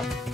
you